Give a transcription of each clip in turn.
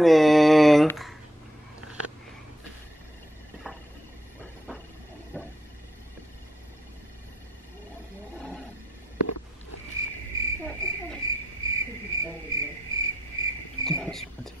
morning.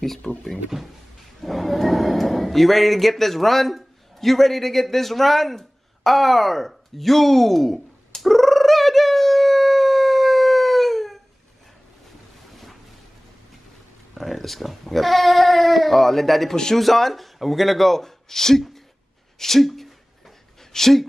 He's pooping. You ready to get this run? You ready to get this run? Are you ready? All right, let's go. Oh, let daddy put shoes on and we're gonna go chic, chic, chic.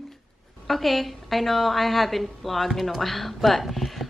Okay, I know I haven't vlogged in a while, but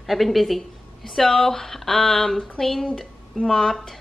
I've been busy. So, um, cleaned, mopped,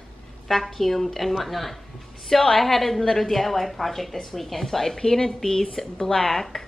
vacuumed, and whatnot. So I had a little DIY project this weekend. So I painted these black.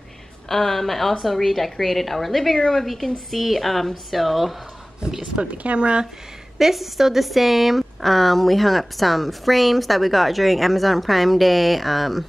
Um, I also redecorated our living room, if you can see. Um, so let me just flip the camera. This is still the same. Um, we hung up some frames that we got during Amazon Prime Day. Um,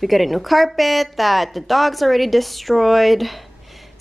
we got a new carpet that the dog's already destroyed.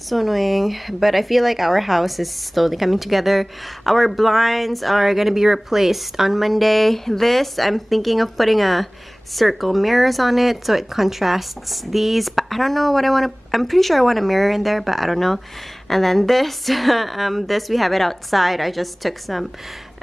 So annoying. But i feel like our house is slowly coming together. Our blinds are going to be replaced on monday. This i'm thinking of putting a circle mirrors on it so it contrasts these but i don't know what i want to i'm pretty sure i want a mirror in there but i don't know. And then this um this we have it outside. I just took some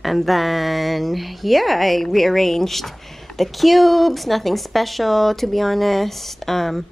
and then yeah i rearranged the cubes nothing special to be honest um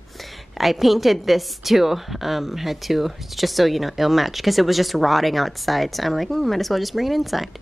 I painted this too. Um, had to just so you know it'll match because it was just rotting outside. So I'm like, mm, might as well just bring it inside.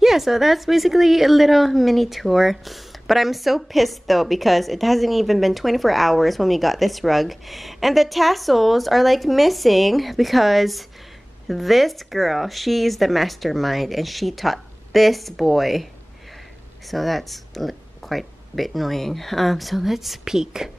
Yeah, so that's basically a little mini tour. But I'm so pissed though because it hasn't even been 24 hours when we got this rug. And the tassels are like missing because this girl, she's the mastermind and she taught this boy. So that's quite a bit annoying. Um, so let's peek.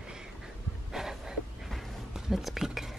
Let's peek.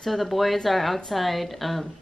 So the boys are outside um,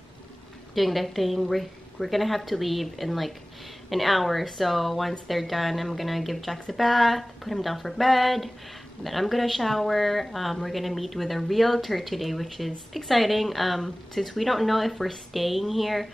doing their thing. We're, we're gonna have to leave in like an hour. So once they're done, I'm gonna give Jax a bath, put him down for bed. Then I'm gonna shower. Um, we're gonna meet with a realtor today, which is exciting. Um, since we don't know if we're staying here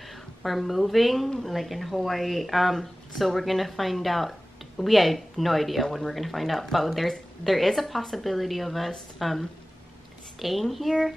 or moving, like in Hawaii. Um, so we're gonna find out we had no idea when we're gonna find out but there's there is a possibility of us um, staying here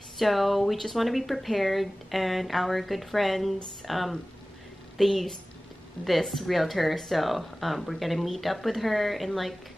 so we just want to be prepared and our good friends um, they use this realtor so um, we're gonna meet up with her in like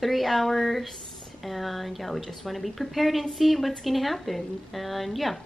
three hours and yeah we just want to be prepared and see what's gonna happen and yeah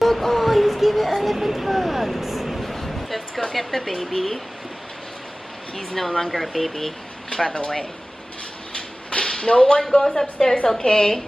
oh he's giving elephant hugs let's go get the baby He's no longer a baby, by the way. No one goes upstairs, okay?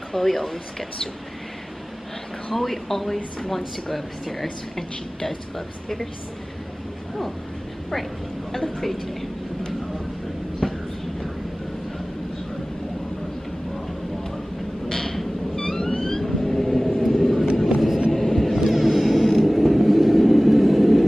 Chloe always gets to. Chloe always wants to go upstairs, and she does go upstairs. Oh, right. I look pretty today.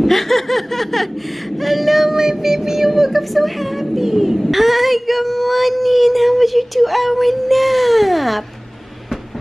Hello, my baby. You woke up so happy. Hi, good morning. How was your two-hour nap?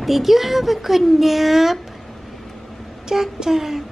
Did you have a good nap? Jack Jack.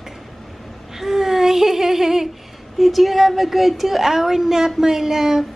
Hi. Did you have a good two-hour nap, my love?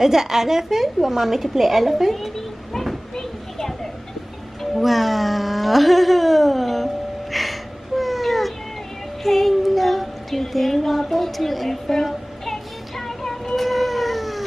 Is that elephant? You want mommy to play elephant? Wow. wow. Hang low, do they wobble to and fro? Can you try that?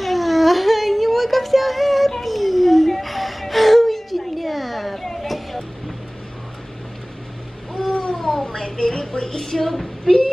Wow. You woke up so happy. How was your nap? Oh, my baby boy is so big.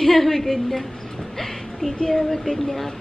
You have a good nap? Did you have a good nap?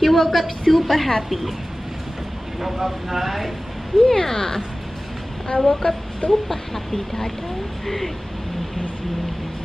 He woke up super happy. Woke up nice. Yeah. I woke up super happy, Dada.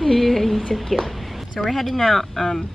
yeah, he's so cute. So we're heading out. Um,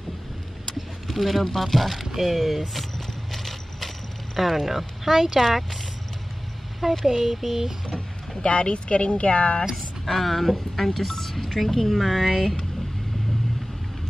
little Bubba is, I don't know. Hi, Jax. Hi, baby. Daddy's getting gas. Um, I'm just drinking my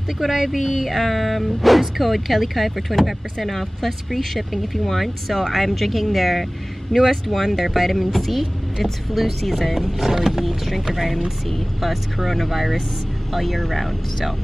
Liquid IV. Um, use code kellikayyy for 25% off plus free shipping if you want. So I'm drinking their newest one, their vitamin C. It's flu season, so you need to drink your vitamin C plus coronavirus all year round. So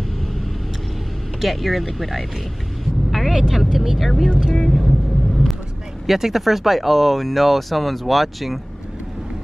get your Liquid IV. Alright, time to meet our realtor. Yeah, take the first bite. Oh no, someone's watching.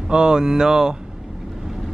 Oh no.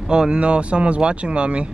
Oh no, someone's watching, mommy.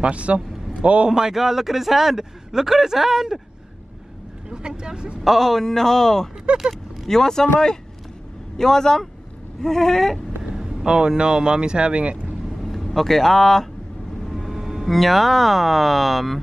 Watch still. Oh my god, look at his hand! Look at his hand! You want some? Oh no! you want some, boy? You want some? oh no, mommy's having it. Okay, ah. Yum.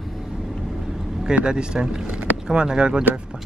Okay, daddy's turn. Come on, I gotta go drive pa.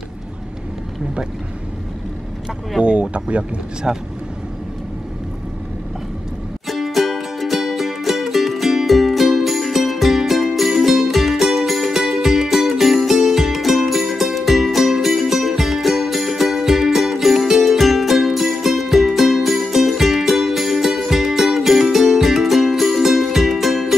Give me a bite. Oh, takoyaki. Just half.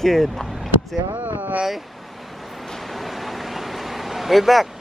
Kid. Say hi. Way back.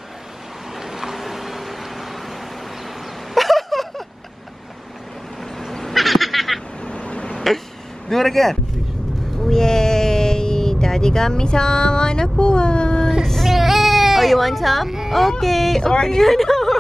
Do it again. Yay! Daddy got me some anapuas. Oh, you want some? Okay, Sorry. okay, no.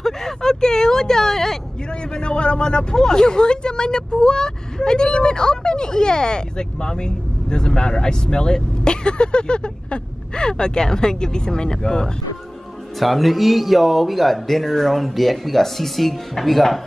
okay, hold on. You don't even know what I'm on a point. You want some anapua? I didn't even open it yet. He's like, mommy, doesn't matter. I smell it. Okay, I'm gonna give you some anapua. Time to eat, y'all. We got dinner on deck. We got Cece. We got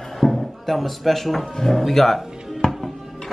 Thelma special. We got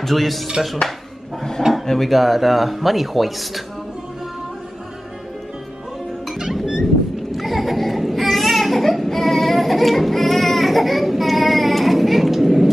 Julius special. And we got uh, Money Hoist.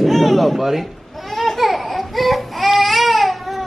Hello, buddy.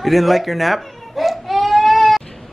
You didn't like your nap?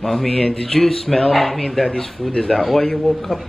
Mommy and did you smell mommy and daddy's food? Is that why you woke up?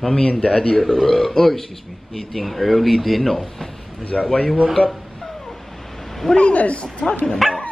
Mommy and daddy are uh, oh excuse me eating early dinner. Is that why you woke up? What are you guys talking about?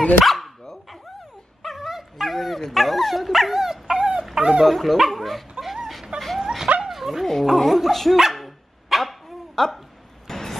You guys ready to go? Are you ready to go, Shaka What about Clover? Oh, look at you. Up, up.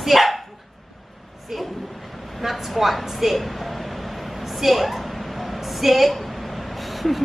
Sit. Sit. Not squat. Sit. Sit. Sit.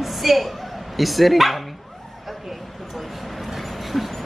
Sit. He's sitting, ah! mommy. Okay, good boy.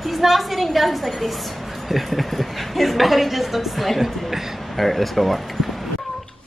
He's not sitting down, he's like this. His body just looks slanted. Alright, let's go walk.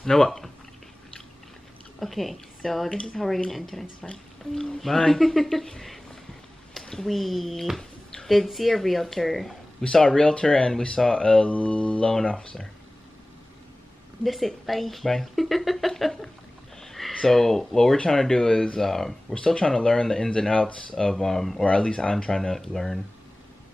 Now what? Okay, so this is how we're gonna enter this one. Bye. We did see a realtor. we saw a realtor and we saw a loan officer. That's it. Bye. Bye. So what we're trying to do is um, we're still trying to learn the ins and outs of, um, or at least I'm trying to learn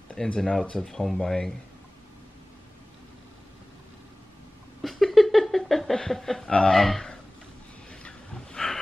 the ins and outs of home buying. um,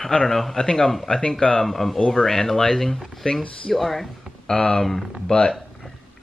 I don't know. I think I'm. I think um, I'm over analyzing things. You are. Um, but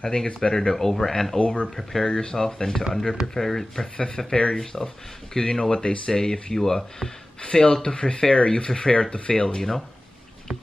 I think it's better to over and over prepare yourself than to under prepare prepare yourself. Because you know what they say if you uh, fail to prepare you prepare to fail you know?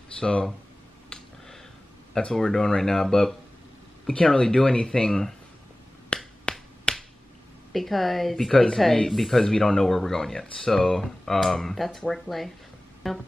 So that's what we're doing right now but we can't really do anything Because because, we because we don't know where we're going yet. So um that's work life.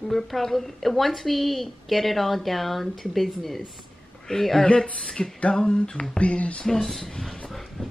We're probably once we get it all down to business, we are. let's get down to business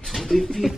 to defeat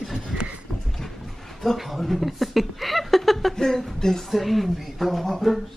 the Huns and they send me daughters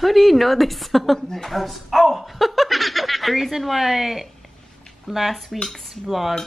How do you know this song? when they ask oh the reason why last week's vlog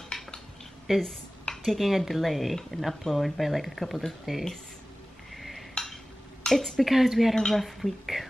is taking a delay in upload by like a couple of days. It's because we had a rough week.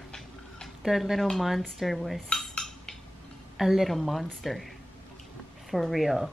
The little monster was a little monster. For real.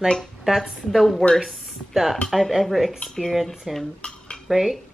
Like, that's the worst that I've ever experienced him. Right?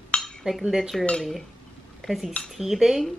Like, literally. Because he's teething,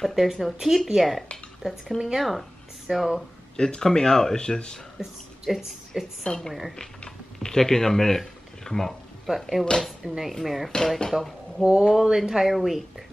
but there's no teeth yet. That's coming out. So, It's coming out. It's just it's, it's, it's somewhere. taking a minute to come out. But it was a nightmare for like the whole entire week.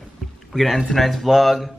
We're gonna end tonight's vlog.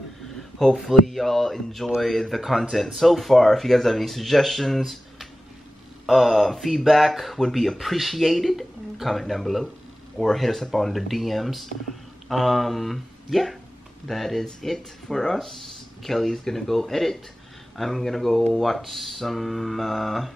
Hopefully y'all enjoy the content so far. If you guys have any suggestions, uh, feedback would be appreciated. Comment down below or hit us up on the DMs. Um, yeah, that is it for us. Kelly's gonna go edit. I'm gonna go watch some uh,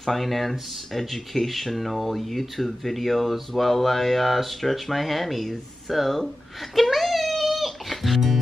finance educational YouTube videos while I uh, stretch my hammies. So, good night.